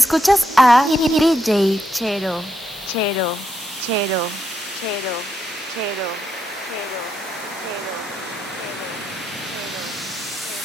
Escuchas a DJ Chero, Chero, Chero, Chero, Chero, Chero.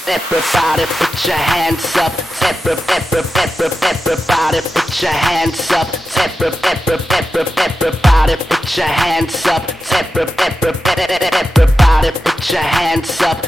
Everybody put your hands up. Every, every, every, everybody put your hands up. Every, every, every, everybody put your hands up. Every, every, everybody put your hands up.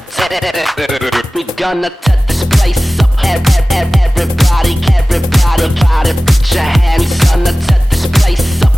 We gonna set this place up. Everybody, everybody, everybody put your hands. Gonna set this place up.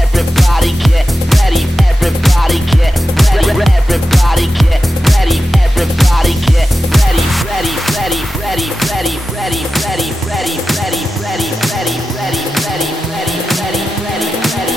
Everybody get ready. Everybody get ready. Everybody get ready. Everybody get ready. Ready, ready, ready, ready, ready, ready, ready, ready, ready, ready, ready, ready, ready, ready, ready, ready,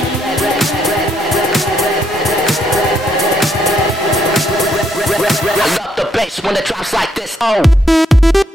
I love the bass when it drops like this. Oh.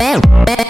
é, é.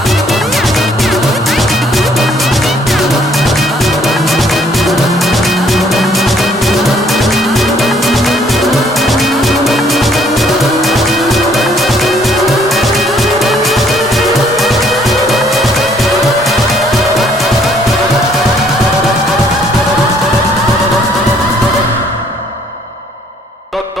Doctor.